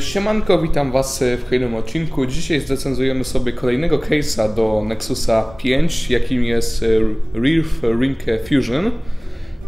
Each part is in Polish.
Siemanko, witam Was w kolejnym odcinku. Dzisiaj zrecenzujemy sobie kolejnego case'a do Nexusa 5, jakim jest e, Reef Ring Fusion.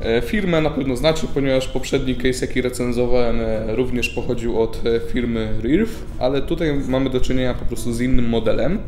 E, Firmę na pewno znacie, ponieważ poprzedni case, jaki recenzowałem, e, również pochodził od firmy Reef, ale tutaj mamy do czynienia po prostu z innym modelem.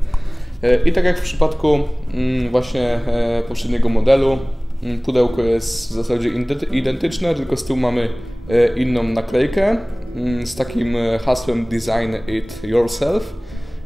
I tak jak w przypadku mm, właśnie poprzedniego modelu, pudełko jest w zasadzie identy- identyczne, tylko z tyłu mamy e, inną naklejkę mm, z takim e, hasłem Design It Yourself.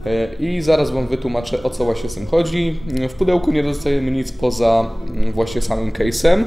E, I zaraz Wam wytłumaczę o co właśnie z tym chodzi. W pudełku nie dostajemy nic poza mm, właśnie samym case'em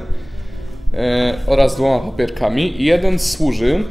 oraz dwoma papierkami. Jeden służy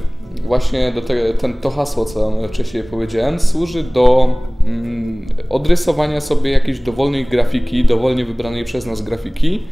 właśnie do te, ten, to hasło, co wcześniej powiedziałem, służy do mm, odrysowania sobie jakiejś dowolnej grafiki, dowolnie wybranej przez nas grafiki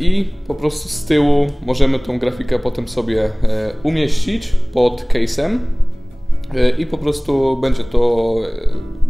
i po prostu z tyłu możemy tą grafikę potem sobie e, umieścić pod case'em e, i po prostu będzie to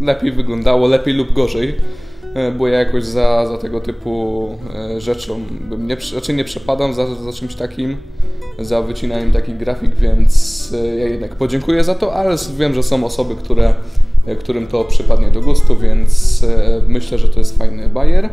e, lepiej wyglądało, lepiej lub gorzej, e, bo ja jakoś za, za tego typu e, rzeczą bym nie, raczej nie przepadam za, za czymś takim, za wycinaniem takich grafik, więc e, ja jednak podziękuję za to, ale wiem, że są osoby, które, e, którym to przypadnie do gustu, więc e, myślę, że to jest fajny bajer.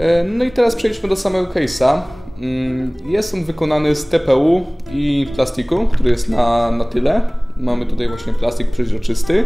E, No i teraz przejdźmy do samego case'a. Mm, Jest on wykonany z TPU i plastiku, który jest na, na tyle. Mamy tutaj właśnie plastik przeźroczysty,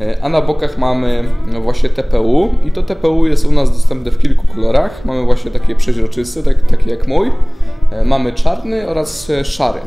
e, a na bokach mamy właśnie TPU i to TPU jest u nas dostępne w kilku kolorach. Mamy właśnie takie przeźroczyste, tak, takie jak mój. E, Mamy czarny oraz szary.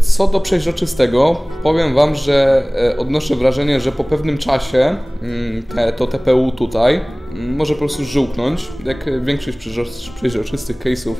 Co do przeźroczystego, powiem Wam, że odnoszę wrażenie, że po pewnym czasie mm, te, to TPU tutaj może po prostu żółknąć. Jak większość przeźro- przeźroczystych case'ów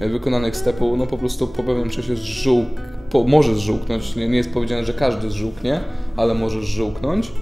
e, wykonanych z TPU, no po prostu po pewnym czasie żółk, po, może zżółknąć. Nie, nie jest powiedziane, że każdy zżółknie, ale może zżółknąć.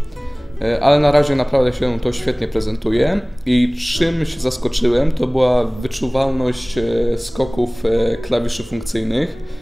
E, Ale na razie naprawdę się to świetnie prezentuje i czym się zaskoczyłem, to była wyczuwalność e, skoków klawiszy funkcyjnych.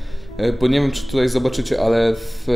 Bo nie wiem, czy tutaj zobaczycie, ale w,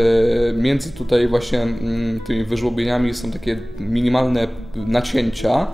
między tutaj właśnie mm, tymi wyżłobieniami są takie minimalne nacięcia,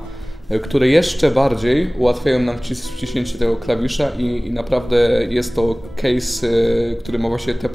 które jeszcze bardziej ułatwiają nam wcis- wciśnięcie tego klawisza i, i naprawdę jest to case, e, który ma właśnie te, e,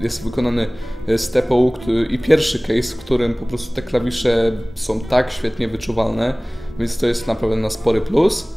jest wykonany z TPU i pierwszy case, w którym po prostu te klawisze są tak świetnie wyczuwalne, więc to jest naprawdę na spory plus.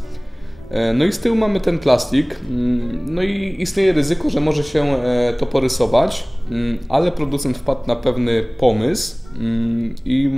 E, No i z tyłu mamy ten plastik. Mm, No i istnieje ryzyko, że może się e, to porysować, mm, ale producent wpadł na pewny pomysł mm, i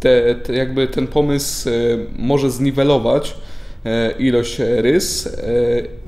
te, te jakby ten pomysł e, może zniwelować e, ilość rys e,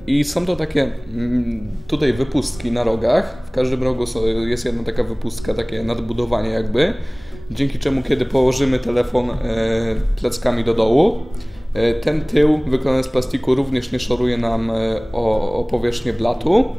i są to takie mm, tutaj wypustki na rogach. W każdym rogu jest jedna taka wypustka, takie nadbudowanie jakby, dzięki czemu kiedy położymy telefon pleckami do dołu, Ten tył wykonany z plastiku również nie szoruje nam o, o powierzchnię blatu.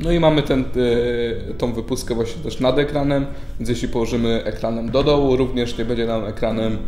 No i mamy ten, e, tą wypustkę właśnie też nad ekranem, więc jeśli położymy ekranem do dołu, również nie będzie nam ekranem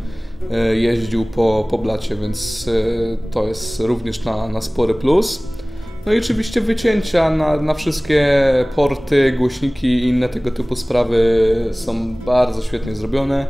e, jeździł po, po blacie, więc e, to jest również na, na spory plus. No i oczywiście wycięcia na, na wszystkie porty, głośniki i inne tego typu sprawy są bardzo świetnie zrobione.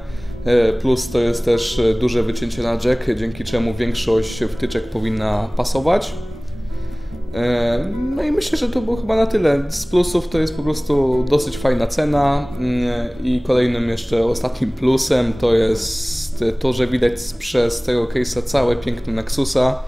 Plus to jest też duże wycięcie na jack, dzięki czemu większość wtyczek powinna pasować. No i myślę, że to było chyba na tyle. Z plusów to jest po prostu dosyć fajna cena mm, i kolejnym jeszcze ostatnim plusem to jest to, że widać przez tego case'a całe piękno Nexusa.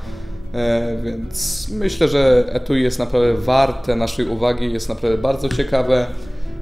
Więc myślę, że etui jest naprawdę warte naszej uwagi, jest naprawdę bardzo ciekawe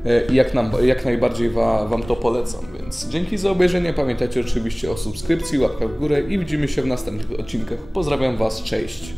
e, i jak, nam, jak najbardziej wa, Wam to polecam. Więc dzięki za obejrzenie. Pamiętajcie oczywiście o subskrypcji, łapkach w górę i widzimy się w następnych odcinkach. Pozdrawiam Was, cześć!